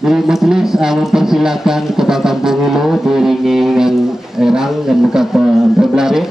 Jadi majelis uh, mempersilakan kepada penghulu diiringi dengan erang dan beberapa pembelari.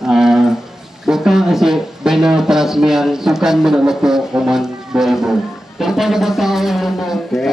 Uh, buka isi bina perasmian sukan menelepo oman 2000. Tanpa dibuka oleh. Oke.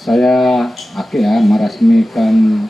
Saya Aki ya merasmikan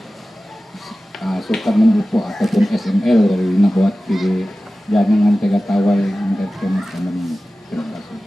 uh, Sukan Menupo ataupun SML dari Nabuat di Jangan Tega Tawai Company. Terima kasih.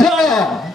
Jaya!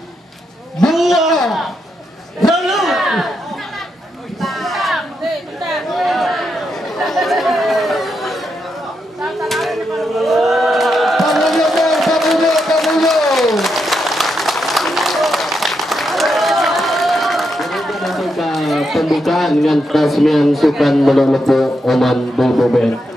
Dengan peresmian Sukan Melolopo Oman Boboben.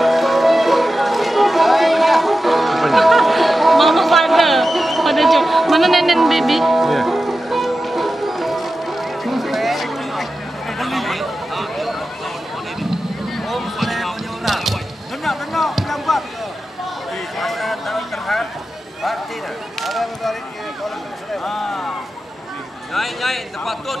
Nyai, nyai, tempat tut.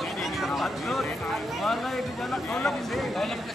Mana itu jalan tolong Tolong ke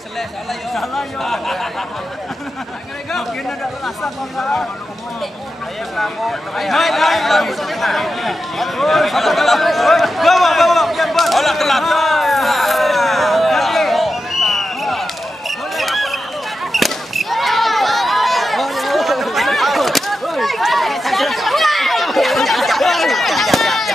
yo. Salah yo. Mungkin ada rasa kau enggak. Ayam kamu. Nyai, nyai. Bawa,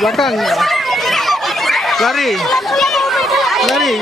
belakang lari. Lari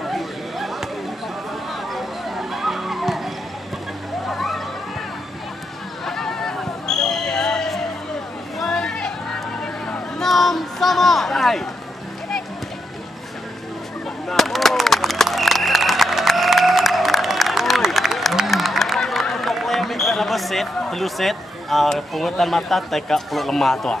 Berapa set, telu set, uh, pungutan mata teka peluk lemah tu. ah.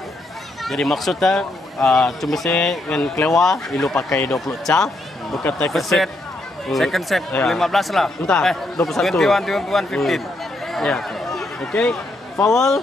Jadi maksudnya uh, cuma saya dengan kelewa, ilu pakai 20 ca, bukan teka set. First second set, Ya. 15 lah. Entah, Eh, 21. 21, 21, 15. Ya. Okay. Foul,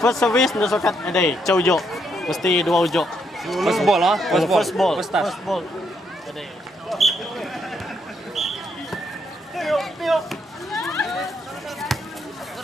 first service nak sokat ada, cau ujok. Mesti dua ujok. First ball ah, first ball. First ball. First. First ball.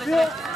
Yeah.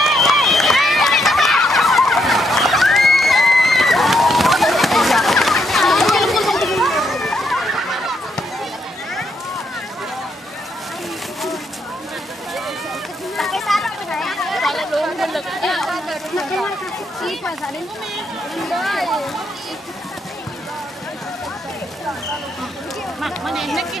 Mặt mà nè, nè kia.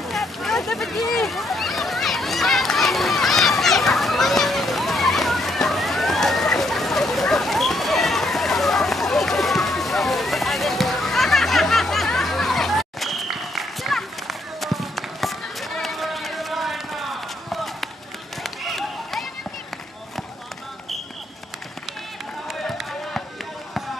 Tôi phải đi.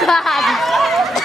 God.